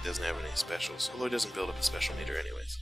he doesn't have any specials. Although he doesn't build up a special meter anyways.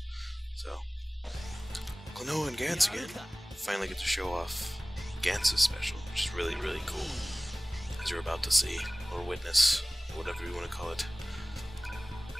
So, Klonoa and Gantz again. Finally get to show off Gantz's special, which is really, really cool. As you're about to see, or witness, or whatever you want to call it.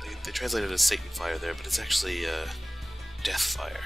They, they translated it as Satan Fire there, but it's actually uh, Death Fire.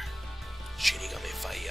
Shinigami Fire.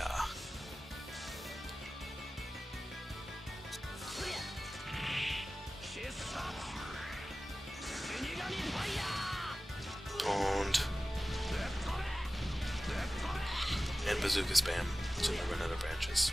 bazooka spam so we run out of branches.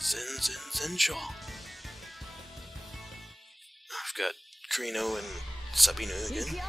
Zen Zen Zen Shaw. I've got Kurino and Sabino again.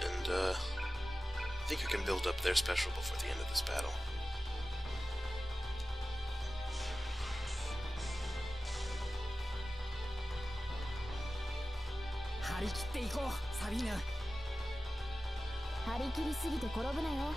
And uh I think I can build up their special before the end of this battle. 張り切っていこうサビーヌ張り切りすぎて転ぶなよ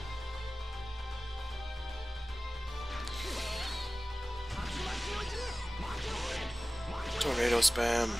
トレードスパム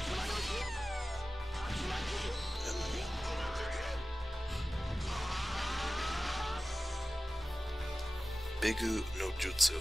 Big no jutsu.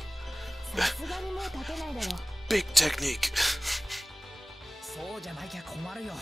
Big technique. そうじゃな困るよ。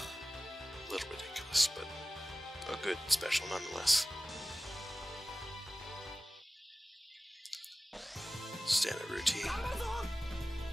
A little ridiculous, but a good special nonetheless. Standard routine.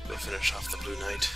We'll finish off the Blue Knight.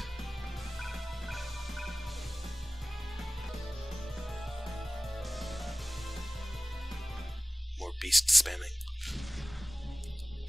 More beast spamming.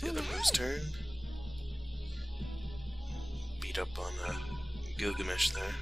The other move's turn. Beat up on uh, Gilgamesh there.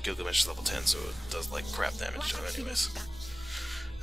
because Gilgamesh is level 10, so it does like crap damage to him anyways.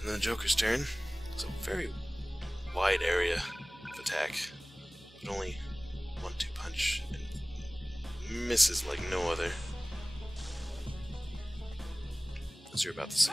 And then Joker's turn. It's a very wide area of attack. But only one two punch and misses like no other. As you're about to see.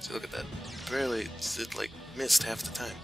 See, look at that barely it, like missed half the time.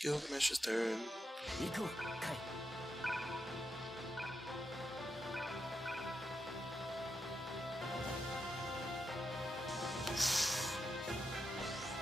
Gilgamesh's turn.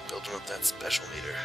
Building up that special meter.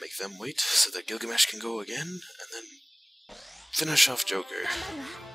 Make them wait so that Gilgamesh can go again, and then finish off Joker. 頑張るわ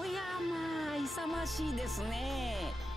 おやまあ勇ましいですね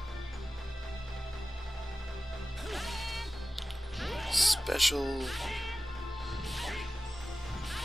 Special.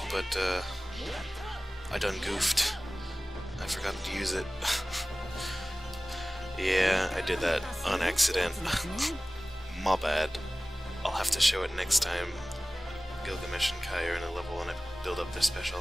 But, uh, I done goofed. I forgot to use it. yeah, I did that on accident. My bad. I'll have to show it next time. Gilgamesh and Ki are in a level and I build up their special.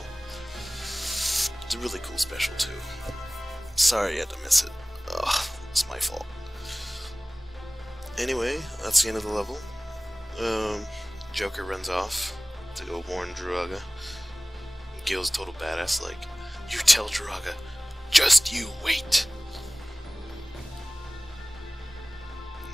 It's a really cool special too. Sorry I had to miss it. Ugh, it's my fault. Anyway, that's the end of the level. Um, Joker runs off to go warn Druaga. Gil's total badass, like, you tell Druaga, just you wait.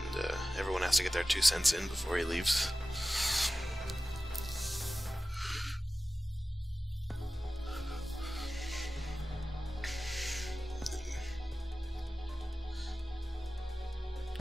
And uh, everyone has to get their two cents in before he leaves.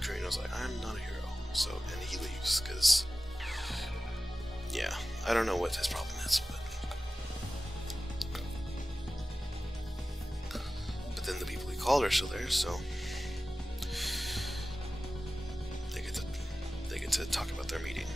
Kurino's like, I'm not a hero. So, and he leaves, because, yeah, I don't know what his problem is, but. But then the people he called are still there, so. They get to they get to talk about their meeting.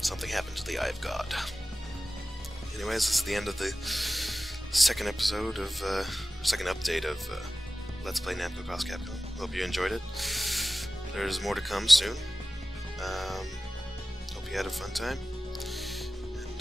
Something happened to the Eye of God. Anyways, this is the end of the second episode of, uh, second update of uh, Let's Play Namco Cross Capcom. Hope you enjoyed it. There's more to come soon. Um, hope you had a fun time.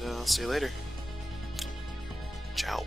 Uh, I'll see you later. Ciao.